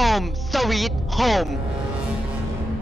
Home Sweet Home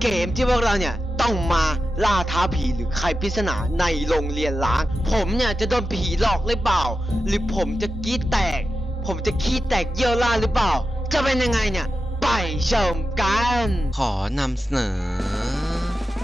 เกมที่พวกเราเนี่ยต้องมาล่าท้าผีหรือใครปริศนาในโรงเรียนล้าง ผมเนี่ยจะโดนผีหลอกหรือเปล่า หรือผมจะกรีดแตก ผมจะขี้แตกเยี่ยวล่าดหรือเปล่า จะเป็นยังไงเนี่ย ไปชมกัน ขอนำเสนอ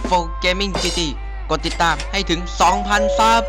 Full Gaming GT กดติดตามให้ถึง 2,000 ซับ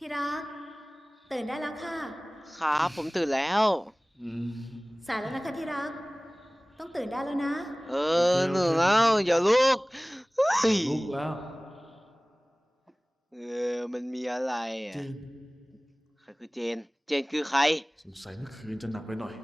ที่รัก ตื่นได้แล้วค่ะ ครับผมตื่นแล้ว อืม สายแล้วนะคะที่รัก ต้องตื่นได้แล้วนะ เออหนึ่งแล้วอย่าลุกเฮ้ยลุกแล้ว เออ มันมีอะไรอะจริงใครคือเจน เจนคือใคร สงสัยเมื่อคืนจะหนักไปหน่อย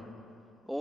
โอ้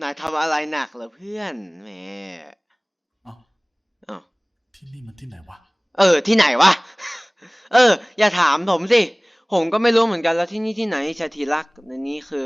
นายทำอะไรหนักเหรอเพื่อนแหมเอ้าอ้าวที่นี่มันที่ไหนวะ เออ ที่ไหนวะ เออ อย่าถามผมสิ ผมก็ไม่รู้เหมือนกันแล้วที่นี่ที่ไหนชาทีรักในนี้คือ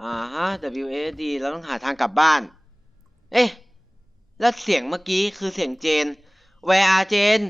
อ่าฮะ W A D แล้วต้องหาทางกลับบ้าน เอ๊ะ แล้วเสียงเมื่อกี้คือเสียงเจน Where are เจน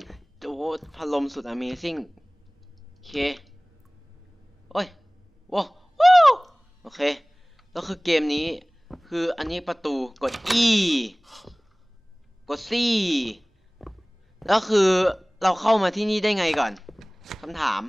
โอ้โหพัดลมสุด Amazing โอเค โอ้ยว้โว้โอเค แล้วคือเกมนี้ คืออันนี้ประตูกด E กด C แล้วคือเราเข้ามาที่นี่ได้ไงก่อนคำถาม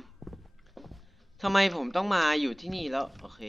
ทำไมผมต้องมาอยู่ที่นี่แล้ว โอเค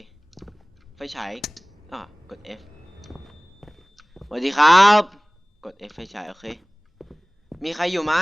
ไฟฉายอะกด F สวัสดีครับ กด F ไฟฉาย โอเค มีใครอยู่ไหม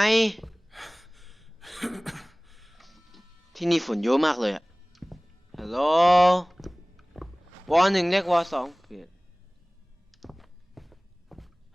ที่นี่ฝุ่นเยอะมากเลยอะฮัลโหลวอหนึ่งเรียกวอสองเปลี่ยน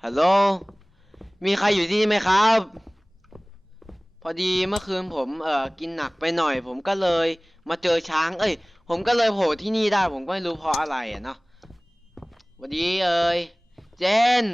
ฮัลโหลมีใครอยู่ที่นี่ไหมครับ พอดีเมื่อคืนผมเอ่อกินหนักไปหน่อย ผมก็เลยมาเจอช้าง เอ้ย ผมก็เลยโผล่ที่นี่ได้ ผมก็ไม่รู้เพราะอะไรอะเนาะสวัสดีเอ่ยเจน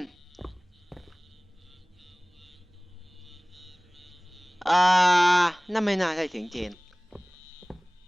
อ่านั่นไม่น่าใช่เสียงเจน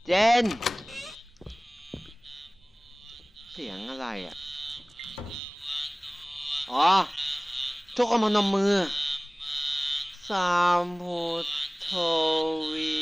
เจน เสียงอะไรอะ อ๋อ ทุกคนพนมมือสามพุทโธวิ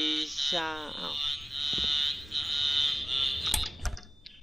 ชาอ้าว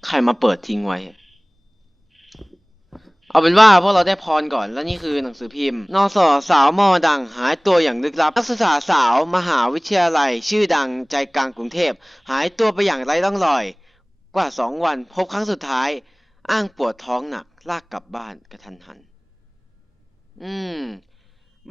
ใครมาเปิดทิ้งไว้ เอาเป็นว่าพวกเราได้พรก่อน แล้วนี่คือหนังสือพิมพ์นอสอสาวมอดังหายตัวอย่างลึกลับ นักศึกษาสาวมหาวิทยาลัย ชื่อดังใจกลางกรุงเทพ หายตัวไปอย่างไร้ร่องรอย กว่าสองวันพบครั้งสุดท้าย อ้างปวดท้องหนักลากกลับบ้านกระทันหัน อืม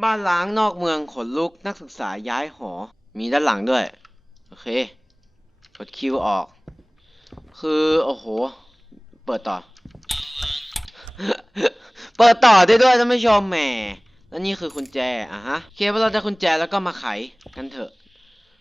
บ้านล้างนอกเมืองขนลุกนักศึกษาย้ายหอ มีด้านหลังด้วย โอเค กดคิวออก คือโอ้โห เปิดต่อ เปิดต่อได้ด้วยท่านผู้ชมแหมแล้วนี่คือกุญแจอะฮะโอเคพอเราได้กุญแจแล้วก็มาไขกันเถอะ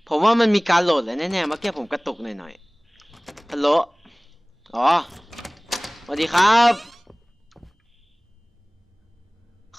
ผมว่ามันมีการโหลดแล้วแน่ๆเมื่อกี้ผมกระตุกหน่อยๆฮัลโหลอ๋อสวัสดีครับ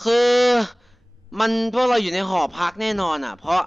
คือมันพวกเราอยู่ในหอพักแน่นอนอะ เพราะ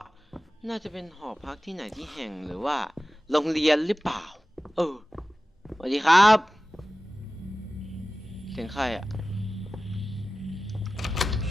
น่าจะเป็นหอพักที่ไหนที่แห่งหรือว่า โรงเรียนหรือเปล่า เออสวัสดีครับ เสียงใครอะ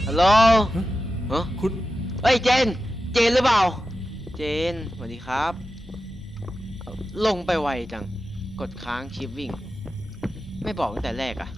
ฮัลโหลฮะคุณเอ้ยเจน เจนหรือเปล่า เจนสวัสดีครับ ลงไปไวจัง กดค้างชิปวิ่ง ไม่บอกตั้งแต่แรกอะ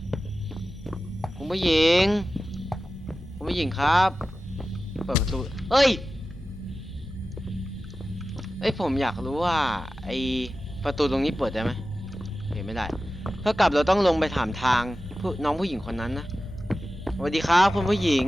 คุณผู้หญิง คุณผู้หญิงครับ เปิดประตู เอ้ย เอ้ยผมอยากรู้ว่าไอ ประตูตรงนี้เปิดได้ไหมเห็นไม่ได้ถ้ากลับเราต้องลงไปถามทางผู้น้องผู้หญิงคนนั้นนะสวัสดีครับคุณผู้หญิง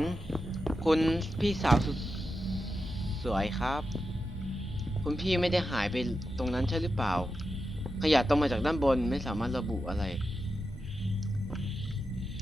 คุณพี่สาวสุดสวยครับ คุณพี่ไม่ได้หายไปตรงนั้นใช่หรือเปล่า ขยะตกมาจากด้านบนไม่สามารถระบุอะไร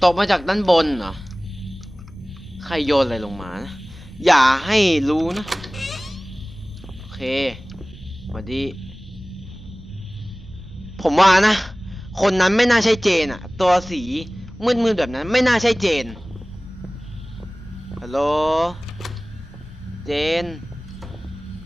ตกมาจากด้านบนเหรอใครโยนอะไรลงมานะอย่าให้รู้นะ โอเคสวัสดี ผมว่านะ คนนั้นไม่น่าใช่เจนอะตัวสีมืดๆแบบนั้น ไม่น่าใช่เจนฮัลโหลเจน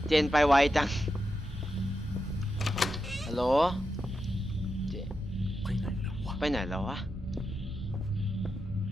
เจนไปไวจังฮัลโหลเจนไปไหนแล้ววะไปไหนแล้ววะ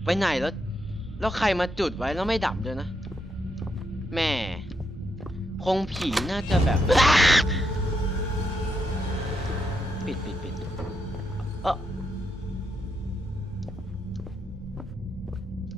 ไปไหนแล้วแล้วใครมาจุดไว้แล้วไม่ดับด้วยนะแม่คงผีน่าจะแบบ ปิดปิดปิดเออ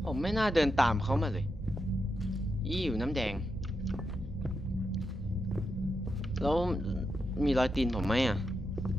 ผมไม่น่าเดินตามเขามาเลย ยี่อยู่น้ำแดง แล้วมีรอยตีนผมไหมอะ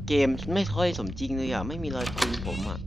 เกมไม่ค่อยสมจริงเลยอะ ไม่มีรอยตีนผมอะ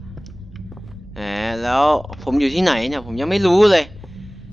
แหมแล้วผมอยู่ที่ไหนเนี่ย ผมยังไม่รู้เลย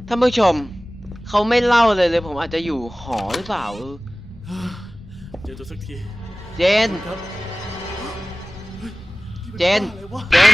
ท่านผู้ชม เขาไม่เล่าเลยเลย ผมอาจจะอยู่หอหรือเปล่าเออเจอตัวสักที เจนครับ เจนอะไรวะเจน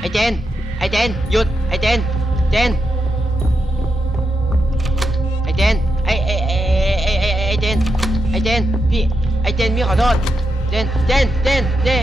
ไอเจน ไอเจน หยุด ไอเจน เจน ไอเจน ไอไอไอไอไอไอเจน ไอเจน พี่ ไอเจนพี่ขอโทษ เจน เจน เจน เจน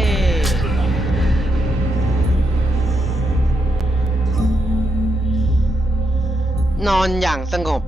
นอนอย่างสงบ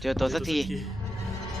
เจอตัวสักที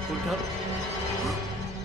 คุณครับ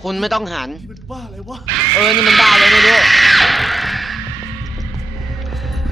คุณไม่ต้องหัน นี่มันบ้าอะไรวะเออ นี่มันบ้าเลยไม่รู้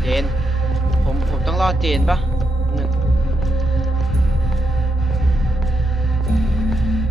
เจน ผม ผมต้องรอดเจนปะหนึ่ง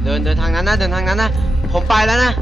เดินเดินทางนั้นนะ เดินทางนั้นนะ ผมไปแล้วนะ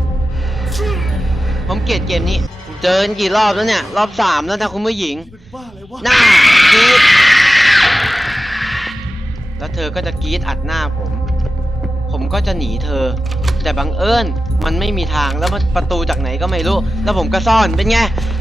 ผมเกลียดเกมนี้ เจอกันกี่รอบแล้วเนี่ย รอบสามแล้วนะคุณผู้หญิง นี่มันบ้าอะไรวะหน้ากรีดแล้วเธอก็จะกรีดอัดหน้าผม ผมก็จะหนีเธอ แต่บังเอิญมันไม่มีทางแล้วมันประตูจากไหนก็ไม่รู้ แล้วผมก็ซ่อนเป็นไง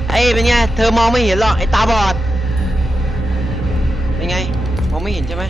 ไอ้เป็นไงเธอมองไม่เห็นหรอกไอ้ตาบอดเป็นไงมองไม่เห็นใช่ไหม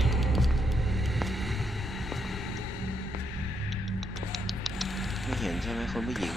ไม่เห็นใช่ไหมคุณผู้หญิง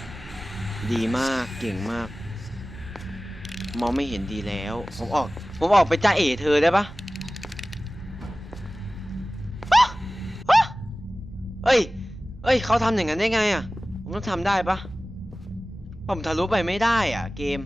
ดีมากเก่งมาก มองไม่เห็นดีแล้ว ผมออก ผมออกไปจ้าเอ๋เธอได้ปะอ๊ะเอ้ย เอ้ยเขาทำอย่างนั้นได้ไงอะ ผมต้องทำได้ปะผมทะลุไปไม่ได้อะ เกม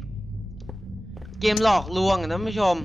เกมหลอกลวงอะนะท่านผู้ชม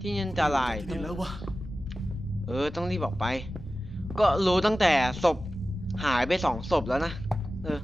ที่นี่อันตรายนี่แล้ววะเออ ต้องรีบออกไป ก็รู้ตั้งแต่ศพหายไปสองศพแล้วนะ เออ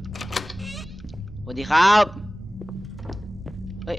สวัสดีครับเฮ้ย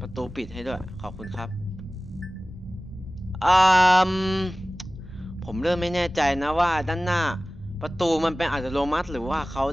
ประตูปิดให้ด้วย ขอบคุณครับอืมผมเริ่มไม่แน่ใจนะว่าด้านหน้า ประตูมันเป็นอัตโนมัติหรือว่าเขา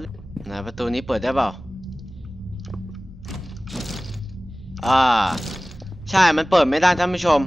ไหนประตูนี้เปิดได้เปล่า อ่า ใช่ มันเปิดไม่ได้ท่านผู้ชม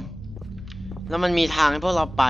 แล้วมันมีทางให้พวกเราไป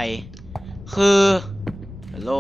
คือฮัลโหล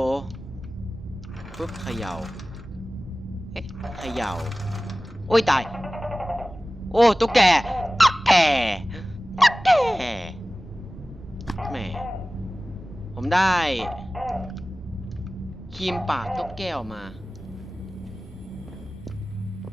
ปุ๊บเขย่า เอ๊ะเขย่า โอ้ยตาย โอ้ตุ๊กแกตุ๊กแกตุ๊กแกแหมผมได้ ครีมปากตุ๊กแกออกมา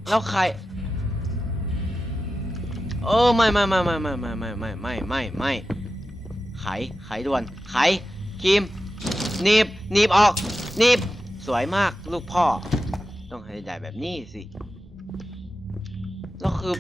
แล้วใคร เออไม่ไม่ไม่ไม่ไม่ไม่ไม่ไม่ไม่ไม่ไม่ไขไขด่วนไขครีมหนีบหนีบออกหนีบสวยมากลูกพ่อ ต้องให้ใหญ่แบบนี้สิแล้วคือ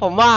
ผมว่า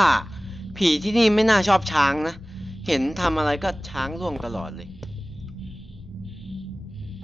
ผีที่นี่ไม่น่าชอบช้างนะ เห็นทำอะไรก็ช้างล่วงตลอดเลย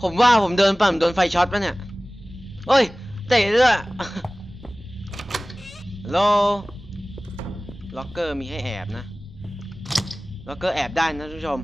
ผมว่าผมเดินไปผมโดนไฟช็อตปะเนี่ยเอ้ยเตะด้วยฮัลโลล็อกเกอร์มีให้แอบนะ ล็อกเกอร์แอบได้นะท่านผู้ชม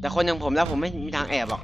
แต่คนอย่างผมแล้วผมไม่มีทางแอบหรอก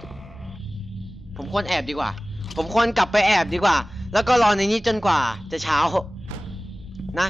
ผมควรแอบดีกว่า ผมควรกลับไปแอบดีกว่า แล้วก็รอในนี้จนกว่าจะเช้า นะ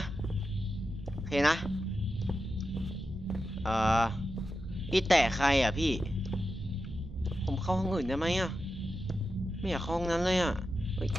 โอเคนะ อ่ออีแตะใครอะพี่ ผมเข้าห้องอื่นได้ไหมอะ ไม่อยากเข้าห้องนั้นเลยอะเฮ้ย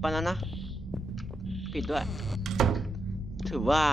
ไปแล้วนะ ปิดด้วย ถือว่า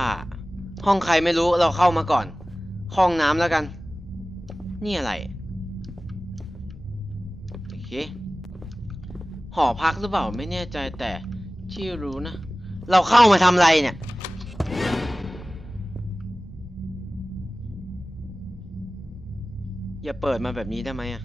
ห้องใครไม่รู้เราเข้ามาก่อน ห้องน้ำแล้วกัน นี่อะไร โอเค หอพักหรือเปล่าไม่แน่ใจแต่ที่รู้นะ เราเข้ามาทำอะไรเนี่ย อย่าเปิดมาแบบนี้ได้ไหมอะ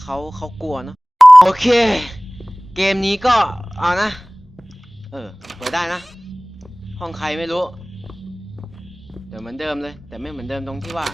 เขาเขากลัวเนอะโอเค เกมนี้ก็เอานะ เออเปิดได้นะ ห้องใครไม่รู้ เดี๋ยวเหมือนเดิมเลย แต่ไม่เหมือนเดิมตรงที่ว่า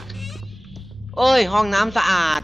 โอ้ย ห้องน้ำสะอาด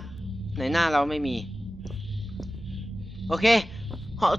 ในหน้าเราไม่มี โอเค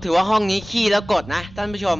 ถือว่าห้องนี้ขี้แล้วกดนะท่านผู้ชม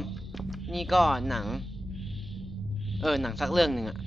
นี่ก็หนัง เออหนังสักเรื่องหนึ่งอะ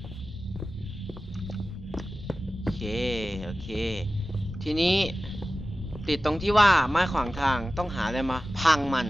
โอเค ทีนี้ติดตรงที่ว่าไม้ขวางทางต้องหาอะไรมา พังมัน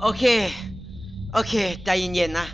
โอเค โอเค ใจเย็นๆนะ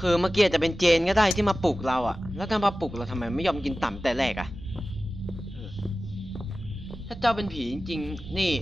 คือเมื่อกี้จะเป็นเจนก็ได้ที่มาปลุกเราอะแล้วการมาปลุกเราทำไมไม่ยอมกินต่ำแต่แรกอะถ้าเจ้าเป็นผีจริงๆนี่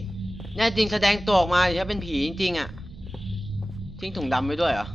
แน่จริงแสดงตัวออกมาถ้าเป็นผีจริงๆอะ ทิ้งถุงดำไว้ด้วยเหรอ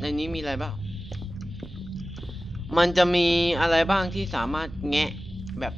ในนี้มีอะไรบ้าง มันจะมีอะไรบ้างที่สามารถแงะแบบ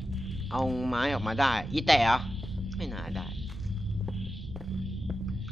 เอาไม้ออกมาได้ อีแต่เหรอ ไม่น่าได้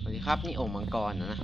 สวัสดีครับ นี่โอ่งมังกรนะนะ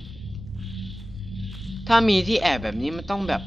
ถ้ามีที่แอบแบบนี้มันต้องแบบ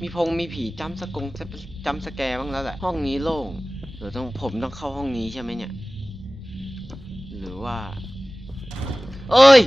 มีพงมีผีจำสกงจำสแกรบ้างแล้วแหละ ห้องนี้โล่ง หรือต้องผมต้องเข้าห้องนี้ใช่ไหมเนี่ย หรือว่า เอ้ย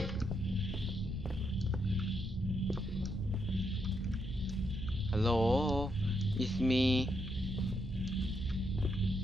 ฮัลโหล it's me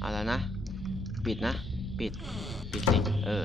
อะไรนะ ปิดนะ ปิด ปิดสิเออ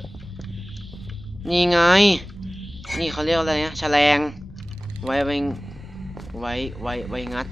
นี่ไง นี่เขาเรียกอะไรนะแฉลง ไว้ไว้ไว้ไว้ไว้งัด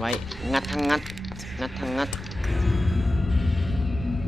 ไว้ งัดทั้งงัด งัดทั้งงัด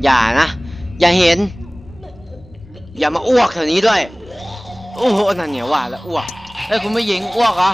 อย่านะ อย่าเห็น อย่ามาอ้วกแถวนี้ด้วย โอ้โห นั่นเนี่ยว่าแล้วอ้วกเฮ้ยคุณไม่หญิงอ้วกเหรอ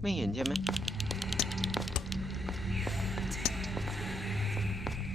ไม่เห็นใช่ไหม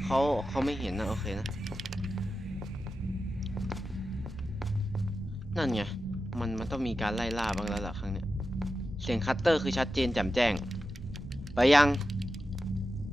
เขาเขาไม่เห็นนะ โอเคนะ นั่นไง มันมันต้องมีการไล่ล่าบ้างแล้วล่ะครั้งเนี้ย เสียงคัตเตอร์คือชัดเจนแจ่มแจ้ง ไปยัง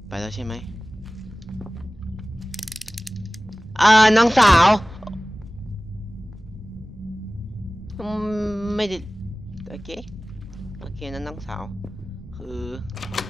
ไปแล้วใช่ไหมอ่าน้องสาว ไม่ได้โอเค โอเคนั้นน้องสาว คือ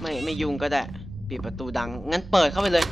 ไม่ไม่ยุ่งก็ได้ปิดประตูดัง งั้นเปิดเข้าไปเลย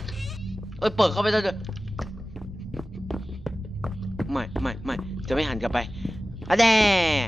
เอ้ย เปิดเข้าไปแล้วด้วยไม่ไม่ไม่จะไม่หันกลับไปอะแด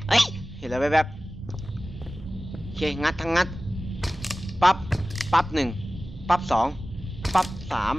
เอ้ย เห็นแล้วแบบๆ เคงัดทั้งงัดปั๊บปั๊บหนึ่งปั๊บสองปั๊บสาม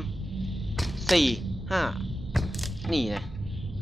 สี่ห้านี่นะ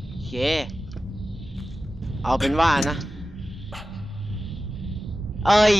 โอเค เอาเป็นว่านะ เอ้ย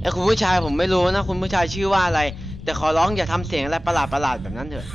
ไอคุณผู้ชายผมไม่รู้นะ คุณผู้ชายชื่อว่าอะไร แต่ขอร้องอย่าทำเสียงอะไรประหลาดประหลาดแบบนั้นเถอะ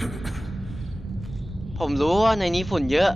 ผมรู้ว่าในนี้ฝุ่นเยอะ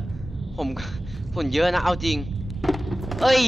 ผมฝุ่นเยอะนะ เอาจริง เอ้ย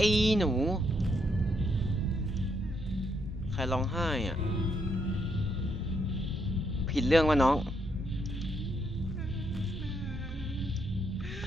อ้หนู ใครร้องไห้อะ ผิดเรื่องวะน้อง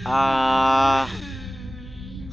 อ่า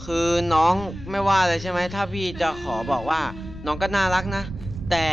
คือน้องไม่ว่าเลยใช่ไหม ถ้าพี่จะขอบอกว่า น้องก็น่ารักนะ แต่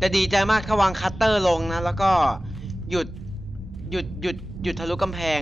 จะดีใจมากถ้าวางคัตเตอร์ลงนะ แล้วก็หยุด หยุด หยุด หยุดทะลุกำแพง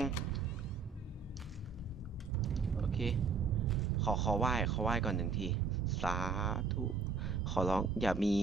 โอเค ขอขอไหว้ขอไหว้ก่อนหนึ่งที สาธุ ขอร้องอย่ามี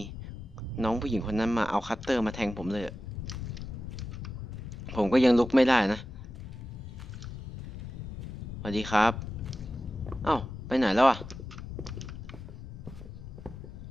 น้องผู้หญิงคนนั้นมาเอาคัตเตอร์มาแทงผมเลย ผมก็ยังลุกไม่ได้นะสวัสดีครับเอ้าไปไหนแล้วอะ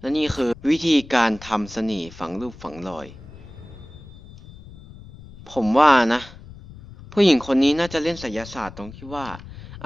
และนี่คือวิธีการทำเสน่ห์ฝังรูปฝังรอย ผมว่านะ ผู้หญิงคนนี้น่าจะเล่นไสยศาสตร์ตรงที่ว่า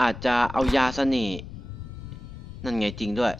อาจจะเอายาเสน่ห์ นั่นไงจริงด้วย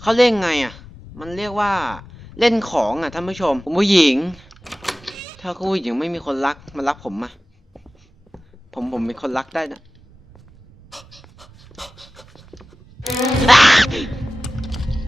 เขาเล่นไงอะมันเรียกว่าเล่นของอะท่านผู้ชมผมผู้หญิง ถ้าคุณผู้หญิงไม่มีคนรักมารักผมมาผมผมเป็นคนรักได้นะ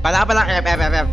ไปแล้วไปแล้วแอบแอบแอบแอบ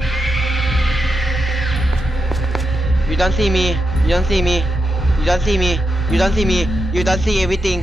You don't see me You don't see me You don't see me You don't see me You don't see everything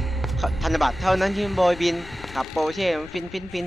ธนบัตรเท่านั้นที่โบยบินขับโปรเช่ ฟินฟินฟิน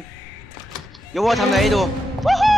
โยโวทำอะไรให้ดูวู้ฮู้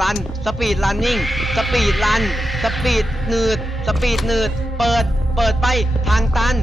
รันสปีดรันนิ่งสปีดรันสปีดหนืดสปีดหนืด เปิดเปิดไปทางตัน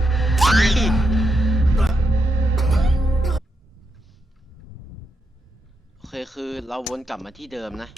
โอเคคือเราวนกลับมาที่เดิมนะ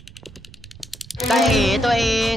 ได้เอตัวเอง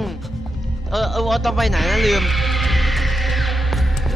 เออเออว่าต้องไปไหนนะลืม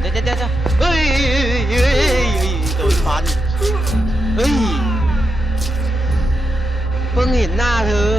เดี๋ยวเดี๋ยวเดี๋ยวเฮ้ยเฮ้ยเฮ้ยเฮ้ยโดนฟันเฮ้ย เพิ่งเห็นหน้าเธอ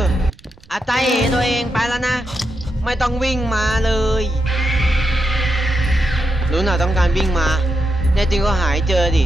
อาใจเอตัวเองไปแล้วนะ ไม่ต้องวิ่งมาเลยรู้หน่ะต้องการวิ่งมาแน่จริงก็หายเจอดิ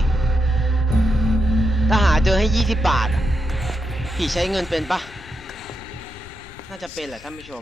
ถ้าหาเจอให้ยี่สิบบาทอะพี่ใช้เงินเป็นปะน่าจะเป็นแหละท่านผู้ชม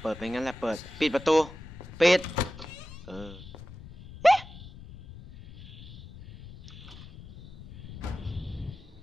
เปิดไปงั้นแหละเปิด ปิดประตู ปิด เออเอ๊ะ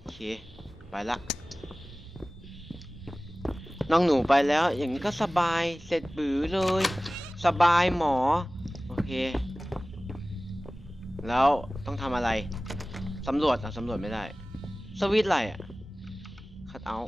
โอเค ไปละน้องหนูไปแล้ว อย่างนี้ก็สบายเสร็จบือเลย สบายหมอ โอเค แล้วต้องทำอะไรสำรวจอะสำรวจไม่ได้ สวิตอะไรอะคัดเอา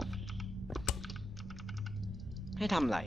ให้ทำอะไร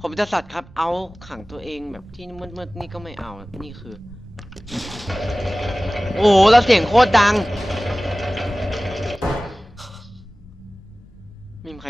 ผมจะสัตว์ครับ เอาขังตัวเองแบบที่มืดๆนี่ก็ไม่เอา นี่คือ โอ้แล้วเสียงโคตรดัง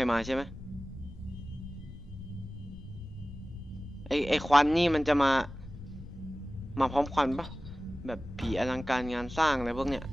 ไมาใช่ไหมไอไอควันนี่มันจะมา มาพร้อมควันปะแบบผีอลังการงานสร้างอะไรพวกเนี้ย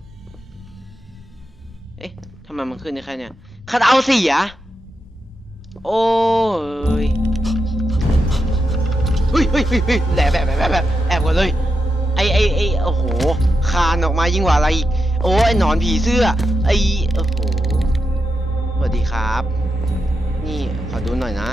เอ๊ะทำไมมันขึ้นได้แค่เนี้ยคัดเอาเสีย โอ้ยเฮ้ยเฮ้ยเฮ้ยเฮ้ยแหลบแบบแบบแบบแอบก่อนเลย ไอไอไอโอ้โห คานออกมายิ่งกว่าอะไรอีก โอ้ไอหนอนผีเสื้อ ไอโอ้โหสวัสดีครับ นี่ขอดูหน่อยนะ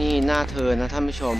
นี่หน้าเธอนะท่านผู้ชม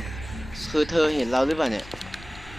คือเธอเห็นเราหรือเปล่าเนี่ย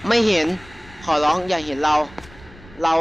ไม่เห็น ขอร้องอย่าเห็นเรา เรา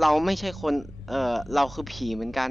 เราไม่ใช่คน เออเราคือผีเหมือนกัน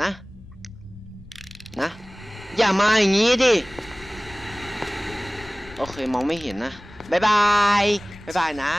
นะ นะ อย่ามาอย่างนี้ดิ โอเคมองไม่เห็นนะบายบายบายบายนะ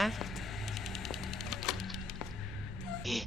เอ๊ะ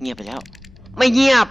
เงียบไปแล้ว ไม่เงียบ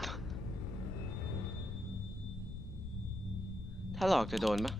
ถ้าหลอกจะโดนปะ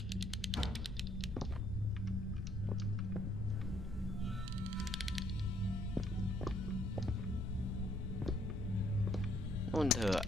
นู่นเธอะ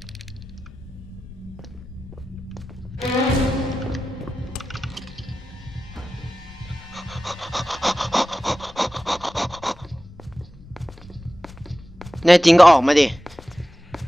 แน่จริงก็ออกมาดิ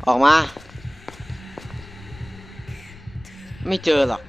ออกมา ไม่เจอหรอก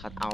คัดเอา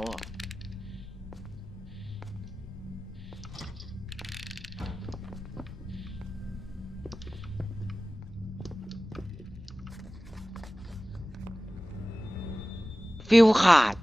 ฟิวขาด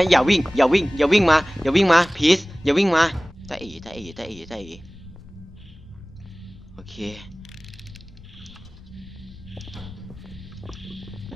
ไม่อย่าวิ่ง อย่าวิ่ง อย่าวิ่งมา อย่าวิ่งมาพีซอย่าวิ่งมาตาเอ๋ตาเอ๋ตาเอ๋ตาเอ๋โอเค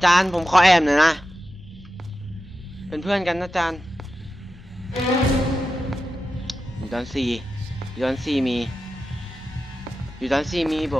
จานผมขอแอบหน่อยนะ เป็นเพื่อนกันนะจานอยู่ดอนซีอยู่ดอนซีมี อยู่ดอนซีมีโบ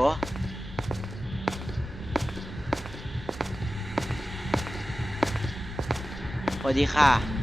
สวัสดีค่ะ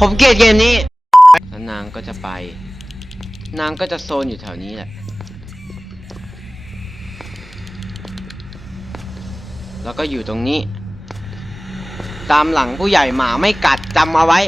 ผมเกลียดเกมนี้แล้วนางก็จะไป นางก็จะโซนอยู่แถวนี้แหละ แล้วก็อยู่ตรงนี้ ตามหลังผู้ใหญ่หมาไม่กัดจำเอาไว้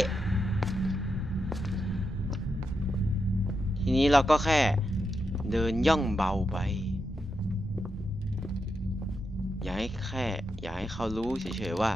ทีนี้เราก็แค่เดินย่องเบาไป อย่าให้แค่ อย่าให้เขารู้เฉยๆว่า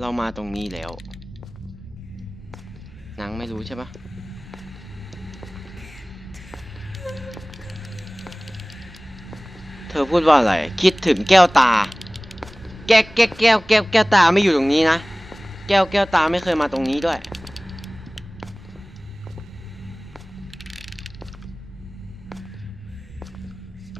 เรามาตรงนี้แล้ว นางไม่รู้ใช่ปะเธอพูดว่าอะไร คิดถึงแก้วตา แก้วแก้วแก้วแก้วแก้วตาไม่อยู่ตรงนี้นะ แก้วแก้วตาไม่เคยมาตรงนี้ด้วย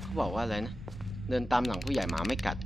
เขาบอกว่าอะไรนะ เดินตามหลังผู้ใหญ่หมาไม่กัด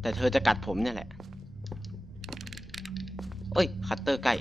แต่เธอจะกัดผมเนี่ยแหละ เอ้ย คัตเตอร์ใกล้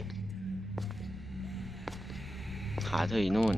ขาเธออยู่นู่น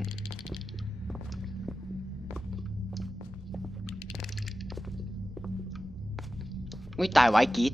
วิตายไว้กีด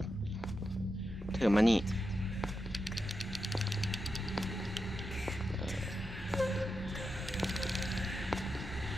เธอมานี่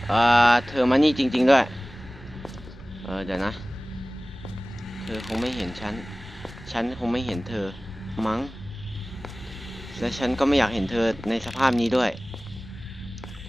เอ่อ เธอมานี่จริง ๆ ด้วย เออเดี๋ยวนะ เธอคงไม่เห็นฉันฉฉันคงไม่เห็นเธอ มั้งและฉันก็ไม่อยากเห็นเธอในสภาพนี้ด้วย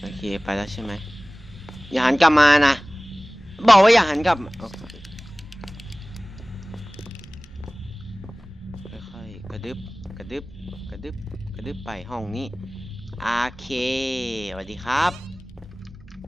โอเคไปแล้วใช่ไหมอย่าหันกลับมานะ บอกว่าอย่าหันกลับคค่อยๆกระดึบกระดึบกระดึบกระดึบไปห้องนี้โอเคสวัสดีครับ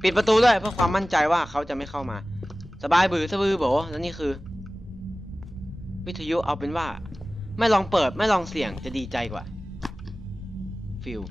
ปิดประตูด้วยเพื่อความมั่นใจว่าเขาจะไม่เข้ามา สบายบือสบือโบแล้วนี่คือ วิทยุเอาเป็นว่า ไม่ลองเปิดไม่ลองเสี่ยงจะดีใจกว่าฟิล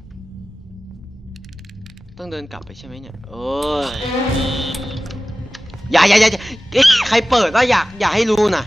ต้องเดินกลับไปใช่ไหมเนี่ยโอ้ยอย่าอย่าอย่าอย่าเอ๊ะใครเปิดว่าอยากอยากให้รู้นะ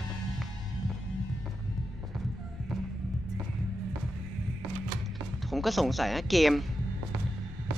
ผมก็สงสัยนะเกม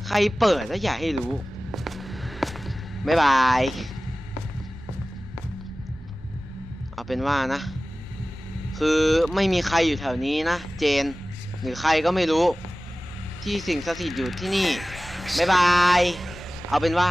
ใครเปิดแล้วอยากให้รู้บ๊ายบาย เอาเป็นว่านะ คือไม่มีใครอยู่แถวนี้นะ เจน หรือใครก็ไม่รู้ ที่สิ่งศักดิ์สิทธิ์อยู่ที่นี่ บ๊ายบาย เอาเป็นว่า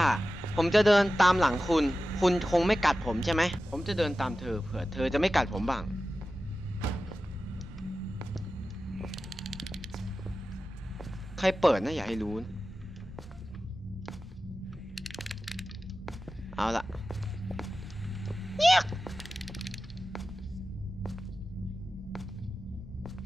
ผมจะเดินตามหลังคุณ คุณคงไม่กัดผมใช่ไหม ผมจะเดินตามเธอเผื่อเธอจะไม่กัดผมบ้าง ใครเปิดนะอย่าให้รู้นะเอาละเงีย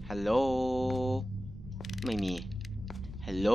ฮัลโหล ไม่มี ฮัลโหล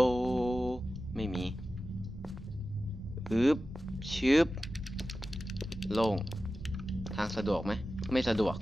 ไม่มีอึบชึบโล่งทางสะดวกไหม ไม่สะดวก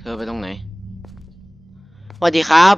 เธอไปตรงไหนสวัสดีครับ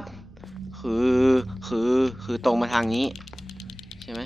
คือคือคือตรงมาทางนี้ ใช่ไหม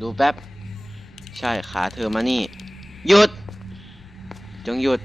ดูแป๊บ ใช่ขาเธอมานี่ หยุด จงหยุด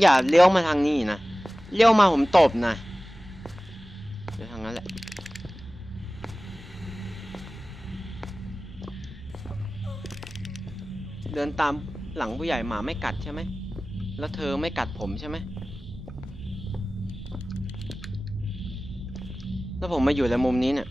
อย่าเลี้ยวมาทางนี้นะ เลี้ยวมาผมตบนะ เดินตามหลังผู้ใหญ่หมาไม่กัดใช่ไหม แล้วเธอไม่กัดผมใช่ไหม แล้วผมมาอยู่ในมุมนี้เนี่ย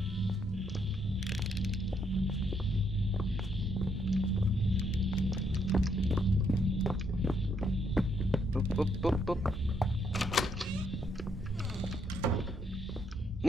ปุ๊บปุ๊บปุ๊บปุ๊บ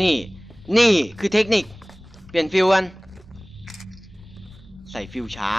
นี่ นี่คือเทคนิค เปลี่ยนฟิลกัน ใส่ฟิลช้า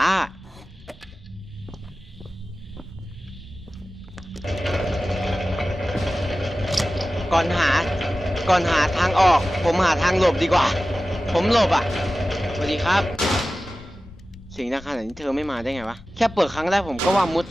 ก่อนหา ก่อนหาทางออก ผมหาทางหลบดีกว่า ผมหลบอะสวัสดีครับสิ่งดังขนาดนี้เธอไม่มาได้ไงวะ แค่เปิดครั้งแรกผมก็ว่ามุด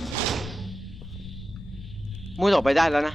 มุดออกไปได้แล้วนะ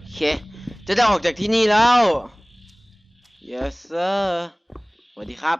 โอเค จะได้ออกจากที่นี่แล้ว yes sir สวัสดีครับ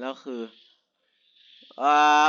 แล้วคือเอ่อ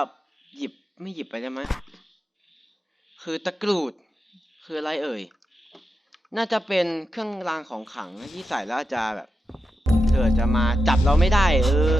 หยิบไม่หยิบไปได้ไหมคือตะกรูด คืออะไรเอ่ย น่าจะเป็นเครื่องรางของขลังที่ใส่แล้วจะแบบเธอจะมาจับเราไม่ได้ เออ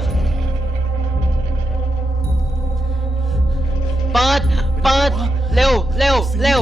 เปิด เปิด เร็ว เร็ว เร็ว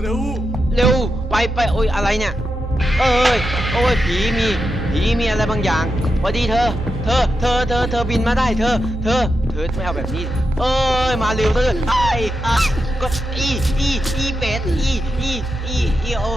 เร็ว เร็ว ไปไปโอ้ยอะไรเนี่ย เอ้ย โอ้ยผีมี ผีมีอะไรบางอย่างหวัสดีเธอ เธอ เธอ เธอ เธอบินมาได้ เธอ เธอ เธอไม่เอาแบบนี้ เอ้ย มาเร็วเธอไอ้กดอี อี อีเป็ด อี อี อี อีโอ้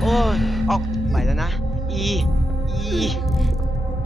โอ้ยออกไปแล้วนะ อี อี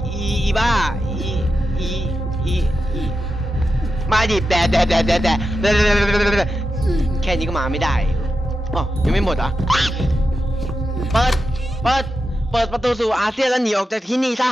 อีอีบ้า อี อี อี อี มาดิแต่แต่แต่แต่แต่แค่นี้ก็มาไม่ได้อ๋อยังไม่หมดอะเปิด เปิด เปิดประตูสู่อาเซียนแล้วหนีออกจากที่นี่ซะ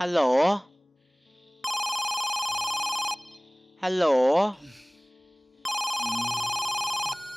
ฮัลโหล ฮัลโหล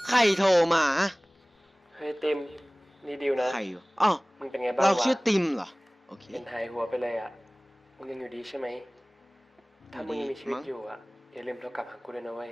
ใครโทรมา ฮ้ยติมนี่ดิวนะ ใครอยู่อ๋อมึงเป็นไงบ้างเราวะชื่อติมเหรอ โอเค เป็นหายหัวไปเลยอะ มึงยังอยู่ดีใช่ไหม ถ้ามึงยังมีชีวิมั้ตงอยู่อะอย่าลืมโทรกลับหากูด้วยนะเว้ย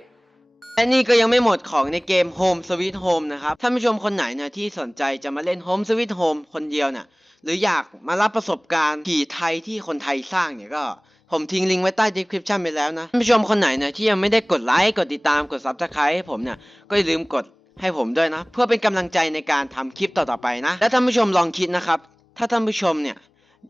และนี่ก็ยังไม่หมดของในเกม Home Sweet Home นะครับ ท่านผู้ชมคนไหนเนี่ยที่สนใจจะมาเล่น Home Sweet Home คนเดียวเนี่ยหรืออยากมารับประสบการณ์ผีไทยที่คนไทยสร้างเนี่ยก็ผมทิ้งลิงก์ไว้ใต้ description ไปแล้วนะ ท่านผู้ชมคนไหนเนี่ยที่ยังไม่ได้กดไลค์ กดติดตาม กด subscribe ให้ผมเนี่ยก็อย่าลืมกด ให้ผมด้วยนะ เพื่อเป็นกำลังใจในการทำคลิปต่อๆไปนะ และท่านผู้ชมลองคิดนะครับ ถ้าท่านผู้ชมเนี่ย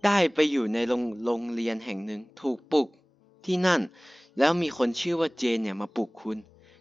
ได้ไปอยู่ในโรงโรงเรียนแห่งหนึ่งถูกปลุกที่นั่น แล้วมีคนชื่อว่าเจนเนี่ยมาปลุกคุณ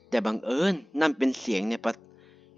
แต่บังเอิญนั่นเป็นเสียงในปะ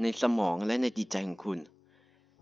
ในสมองและในจิตใจของคุณ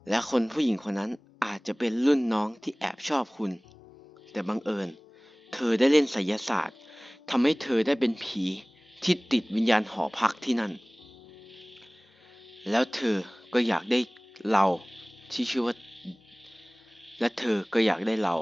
และคนผู้หญิงคนนั้นอาจจะเป็นรุ่นน้องที่แอบชอบคุณ แต่บังเอิญ เธอได้เล่นไสยศาสตร์ทำให้เธอได้เป็นผีที่ติดวิญญาณหอพักที่นั่น แล้วเธอก็อยากได้เราที่ชื่อว่า และเธอก็อยากได้เรา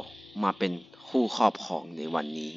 มาเป็นคู่ครอบครองในวันนี้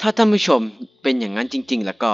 ถ้าท่านผู้ชมเป็นอย่างนั้นจริง ๆ แล้วก็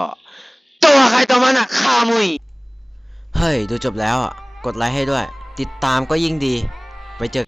ตัวใครตัวมันอะคามุย เฮ้ย ดูจบแล้วอะ กดไลค์ให้ด้วย ติดตามก็ยิ่งดี ไปเจอ